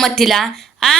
बारामतीला आ?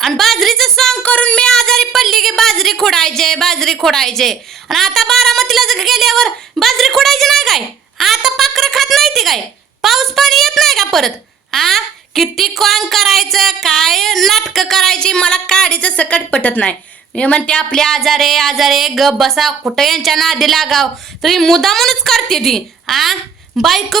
आणि बाजरीचं सॉंग करून मी आजारी पडली की बाजरी खोडायचे बाजरी खोडायचे. आणि आता बारामतीला जर गेल्यावर बाजरी खोडायची नाही काय? आता पाखरं खात नाही ती काय? पाऊस पाणी येत नाही का परत? आ? किती कॉन करायचं काय नाटकं करायची मला काडीचं सकट पटत नाही. मी म्हणते आपले आजारे आजारे ग बसा कुठं यांच्या नादी लागाव? तरी मुदामूनच करते ती. आ? बायको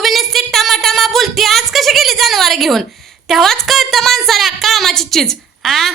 बी नसते टमाटामा बोलती आज कशी गेली जनावर घेऊन? तेव्हाच कळतं माणसाला कामाची चीज. आ?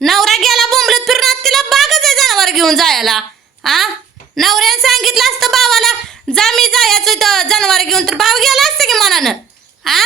नवरा गेला बोंबलत फिरणार तिला बागच आहे जनावर घेऊन जायला. आ? नवऱ्याने सांगितलं असतं भावाला जा मी जायचं तर जनावर घेऊन. तर भाव गेला असतं की मनानं? आ?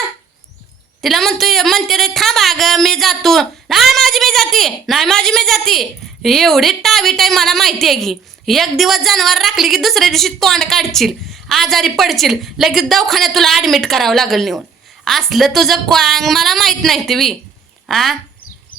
तिला म्हणतोय म्हणते रे थांब अगं मी जातो. नाही माझी मी जाते. नाही माझी मी जाते. एवढी टावीट आहे मला माहिती आहे की. एक दिवस जनावर राखली की दुसऱ्या दिवशी तोंड काढशील आजारी पडशील. लगेच दवाखान्यात तुला ॲडमिट करावं लागेल नेऊन. असलं तुझं क्वांग मला माहीत नाही तुम्ही आ?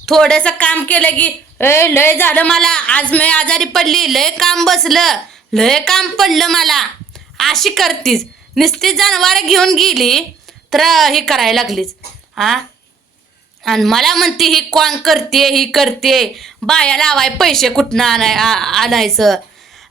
थोडंसं काम केलं की ए लय झालं मला. आज मी आजारी पडली लय काम बसलं लय काम पडलं मला. अशी करतीस. नुसती जनावर घेऊन गेली तर हे करायला लागलीच हा आणि मला म्हणते ही कोण करते ही करते बाया लावाय पैसे कुठनं आणाय आ- आणायचं?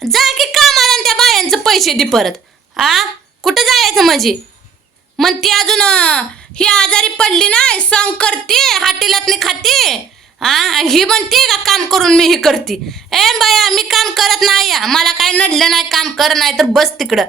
जा की कामाला आणि त्या बायांचं पैसे दे परत. हा कुठं जायचं म्हणजे? म्हणते अजून ही आजारी पडली ना सॉंग करते हाटेलातनी खाते. हा ही म्हणते का काम करून मी ही करते? ए बाया मी काम करत नाही या. मला काय नडलं नाही काम कर नाही तर बस तिकडं.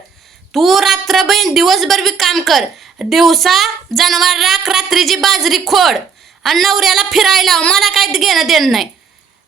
तू रात्र बहीण दिवसभर बी काम कर. दिवसा जनावर राख रात्रीची बाजरी खोड. आणि नवऱ्याला फिरायला मला काय घेणं देणं नाही.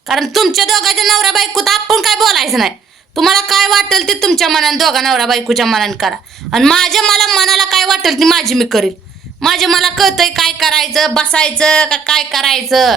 कारण तुमच्या दोघांच्या नवरा बायकोत आपण काय बोलायचं नाही. तुम्हाला काय वाटेल ते तुमच्या मनाने दोघा नवरा बायकोच्या मनाने करा. आणि माझ्या मला मनाला काय वाटेल ती माझी मी करेल. माझे मला कळतंय काय करायचं बसायचं का काय करायचं.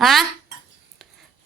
हा?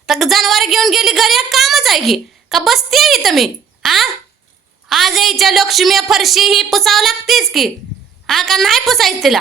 तर जनावर घेऊन गेली घरी एक कामच आहे की. का बसते इथं मी? हा? आज यायच्या लक्ष्मी फरशी ही पुसावं लागतेच की. हा का नाही पुसायचं तिला?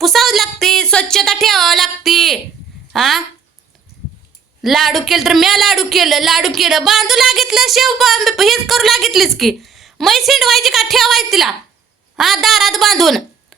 पुसावं लागते स्वच्छता ठेवावं लागते. हा? लाडू केलं तर म्या लाडू केलं लाडू केलं. बांधू लागितलं शेव बांध हेच करू लागितलीच की. मै शिंडवायची का ठेवायची तिला? हा दारात बांधून.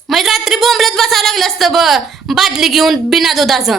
मग रात्री बोंबलत बसावं लागलं असतं ब. बादली घेऊन बिना दुधाचं.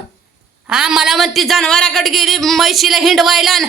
हा मला म्हणती जनावराकडे गेली म्हैशीला हिंडवायला न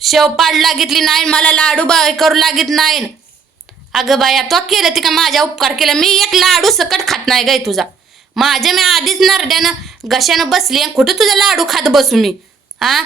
शेव पाड लागितली नाही मला लाडू बा करू लागित नाही. अगं बाया तो केलं ती का माझ्या उपकार केला? मी एक लाडू सकट खात नाही गाय तुझा. माझ्या मी आधीच नरड्यानं घशानं बसली आणि कुठं तुझा लाडू खात बसू मी? हा?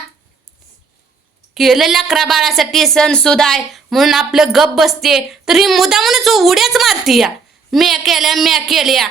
केलं लाकरा बाळासाठी सण सुदाय म्हणून आपलं गप बसते. तर ही म्हणून उड्याच मारती या. म्या केल्या म्या केल्या.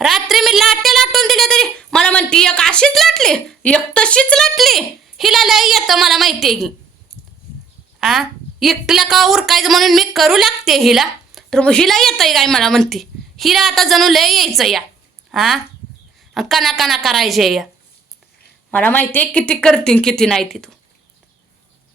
रात्री मी लाटे लाटून दिले तरी मला म्हणते एक अशीच लाटली एक तशीच लाटली. हिला लय येतं मला माहिती आहे की. आ? एकटीला का उरकायचं म्हणून मी करू लागते हिला. तर मग हिला येतंय काय मला म्हणते. हिला आता जणू लय यायचं या. हा कना कना करायचे या. मला माहिती आहे किती करतीन किती नाही ती तू.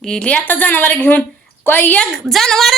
गेली आता जनावर घेऊन. एक जनावर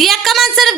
एका माणसाला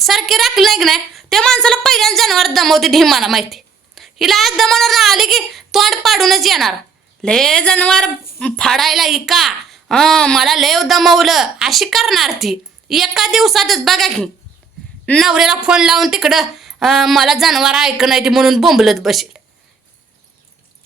सारखी राखलं नाही की नाही त्या माणसाला पहिल्यांदा जनावर दमवते हे मला माहिती. हिला आज दमवणार ना आली की तोंड पाडूनच येणार. लय जनावर फाडायला ही का मला लय दमवलं. अशी करणार ती. एका दिवसातच बघा की. नवऱ्याला फोन लावून तिकडं मला जनावर ऐक ती म्हणून बोंबलत बसेल.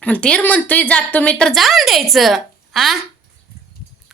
आणि म्हणतोय जातो मी तर जाऊन द्यायचं. हा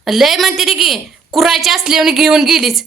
लय म्हणते रे की कुरायची म्हणून घेऊन गेलीच.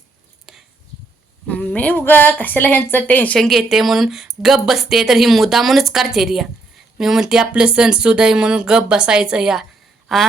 मी उगा कशाला ह्यांचं टेन्शन घेते म्हणून गप बसते तर ही मुदामूनच करते रिया. मी म्हणते आपलं सण सुदय म्हणून गप बसायचं या. हा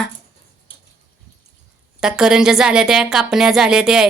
आता करंजा झाल्या त्या कापण्या झाल्या त्या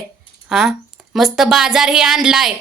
हा मस्त बाजार हे आणलाय.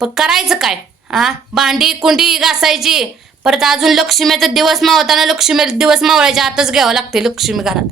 पण करायचं काय? हा भांडी कुंडी घासायची. परत अजून लक्ष्मीचा दिवस मावताना लक्ष्मी दिवस मावळायच्या आतच घ्यावं लागते लक्ष्मी घरात.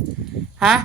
हा?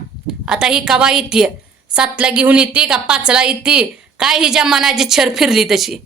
आता ही कवा येते? सातला घेऊन येते का पाचला येते? काय हिच्या मनाची छर फिरली तशी?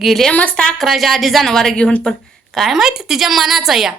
गेले मस्त अकराच्या आधी जनावर घेऊन पण. काय माहिती तिच्या मनाचा या.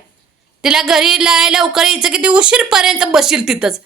तिला घरी लाय लवकर यायचं की ती उशीरपर्यंत बसील तिथंच.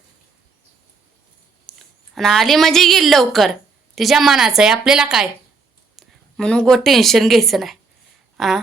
आणि आली म्हणजे येईल लवकर. तिच्या मनाचं आहे आपल्याला काय? म्हणून गो टेन्शन घ्यायचं नाही. हां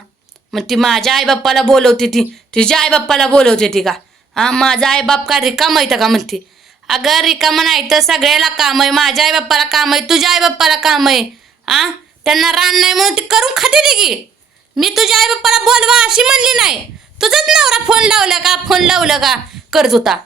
मग ती माझ्या आईबाप्पाला बोलवते ती. तिच्या आईबाप्पाला बोलवते ती का? हां माझा आईबाप का रिकाम आहे का म्हणते? अगं रिकामा नाही तर सगळ्याला काम आहे. माझ्या आईबाप्पाला काम आहे तुझ्या आईबाप्पाला काम आहे. आ त्यांना रान नाही म्हणून ती करून खाते ती की. मी तुझ्या आईबाप्पाला बोलवा अशी म्हणली नाही. तुझंच नवरा फोन लावला का? फोन लावलं का? करत होता.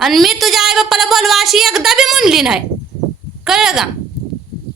आणि मी तुझ्या आईबाप्पाला बोलवा अशी एकदा बी म्हणली नाही. कळलं का?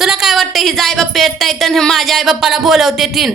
तुला काय वाटतं ही आई येत नाही तर माझ्या आईबाप्पाला बोलवते तीन?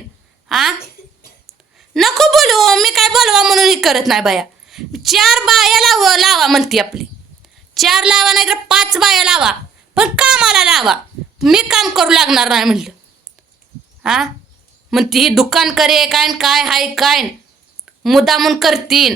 हा? नको बोलू मी काय बोलवा म्हणून करत नाही बाया. चार बाया लावा लावा म्हणते आपली. चार लावा नाही तर पाच बाया लावा पण कामाला लावा. मी काम करू लागणार नाही म्हणलं. हा? मग ही दुकान करे काय न काय हाय काय मुदामून मुद्दामून करतीन.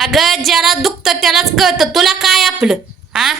अगं ज्याला दुखतं त्यालाच कळतं. तुला काय आपलं? हा?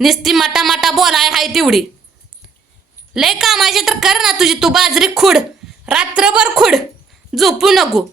निस्ती माटा माटा बोलाय हाय तेवढी. लय कामाची तर कर ना तुझी तू बाजरी खुड. रात्रभर खुड. झोपू नको.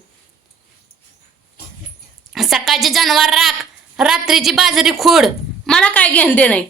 सकाळचे जनावर राख रात्रीची बाजरी खोड. मला काय घेण दे नाही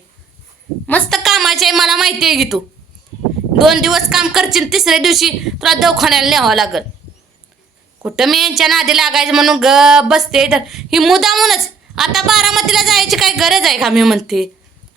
मस्त कामाचे आहे मला माहिती आहे की तू. दोन दिवस काम करशील तिसऱ्या दिवशी तुला दवाखान्याला न्यावं लागल. कुठं मी यांच्या नादी लागायचं म्हणून ग बसते तर ही मुदामूनच. आता बारामतीला जायची काय गरज आहे का मी म्हणते?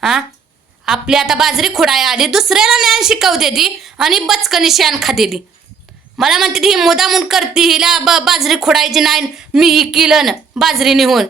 हा आपली आता बाजरी खुडाय आली दुसऱ्याला ज्ञान शिकवते ती आणि बचकनी शान खाते ती. मला म्हणते ही मुदामून करते हिला ब बाजरी खोडायची नाही मी इकिलन ना बाजरी निघून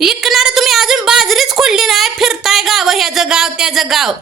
इकणार तुम्ही अजून बाजरीच खोडली नाही फिरताय गाव ह्याचं गाव त्याचं गाव.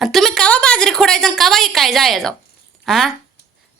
आणि तुम्ही कवा बाजरी खोडायचं आणि कवा इकाय जायचं हा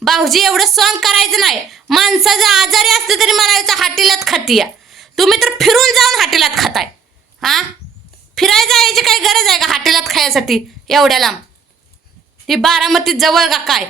भाऊजी एवढं सॉंग करायचं नाही. माणसाचं आजारी असते तरी मला म्हणायचं हाटेलात खातीया. तुम्ही तर फिरून जाऊन हाटेलात खाताय. हा फिरायला जायची काही गरज आहे का हाटेलात खायसाठी? एवढ्या लांब. ती बारामतीत जवळ का काय?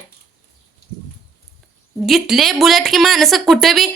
घेतले बुलेट की माणसं कुठं बी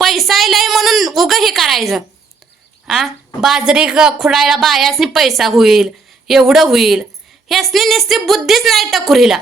पैसा आहे म्हणून उगं हे करायचं. आ? बाजरी खुडायला बायासनी पैसा होईल एवढं होईल. ह्यासनी नुसती बुद्धीच नाही टकुरीला.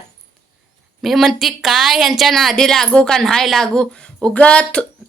मी म्हणते काय यांच्या नादी लागू का नाही लागू? उग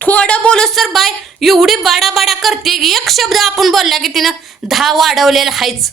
थोडं बोलूस तर बाय एवढी बाडाबाडा करते की एक शब्द आपण बोलला की तिनं दहा वाढवलेला हायच.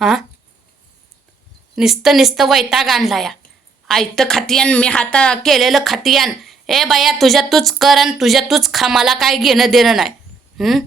हा नुसतं नुसतं वैताग आणला या. आयतं खातियान मी हाता केलेलं खातियान. ए बाया तुझ्या तूच कर आणि तुझ्या तूच खा मला काय घेणं देणं नाही.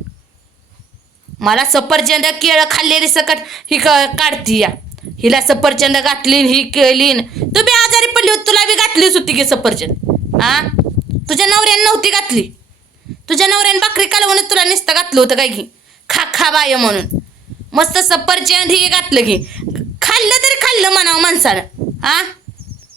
मला सफरचंद केळं खाल्लेली सकट ही क काढती या. हिला सफरचंद घातलीन ही केली तू बी आजारी पडली होती तुला बी घातलीच होती की सफरचंद. हा तुझ्या नवऱ्यानं नव्हती घातली. तुझ्या नवऱ्यानं भाकरी कालवून तुला नुसतं घातलं होतं काय की? खा खा बाय म्हणून. मस्त सफरचंद ही घातलं की. खाल्लं तरी खाल्लं म्हणावं माणसानं. हा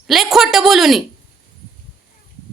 लय खोटं बोलून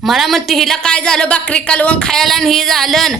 मला म्हणते हिला काय झालं? बाकरी कालवून खायला आणि हे झालं न.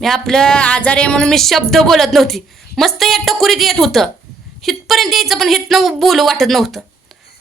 मी आपलं आजार आहे म्हणून मी शब्द बोलत नव्हती. मस्त या टकुरीत येत होतं. हितपर्यंत यायचं पण हितनं बोलू वाटत नव्हतं.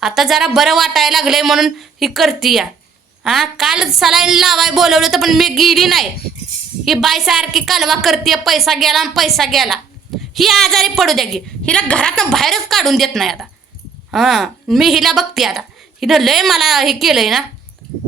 आता जरा बरं वाटायला लागलंय म्हणून ही करती या. हा काल सलाईन लावाय बोलवलं तर पण मी गेली नाही. ही बाय सारखी कालवा करते पैसा गेला आणि पैसा गेला. ही आजारी पडू द्या की. हिला घरातनं बाहेरच काढून देत नाही आता. हां मी हिला बघते आता. हिनं लय मला हे केलंय ना.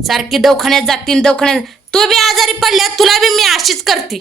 सारखी दवाखान्यात जातीन दवाखान्यात तू बी आजारी पडल्या तुला बी मी अशीच करते.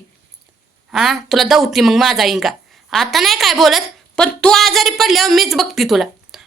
हा? तुला दवती मग माझा इंगा. आता नाही काय बोलत पण तू आजारी पडल्यावर मीच बघते तुला.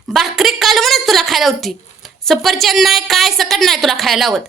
भाकरी काल कालवूनच तुला खायला होती. सफरचंद नाही काय सकट नाही तुला खायला होत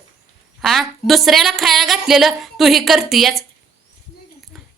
हा? दुसऱ्याला खायला घातलेलं तू ही करतीयच.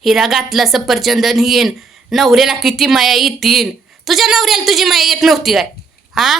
हिला घातलं सफरचंद येईन नवऱ्याला किती माया येतील तुझ्या नवऱ्याला तुझी माया येत नव्हती काय? हा?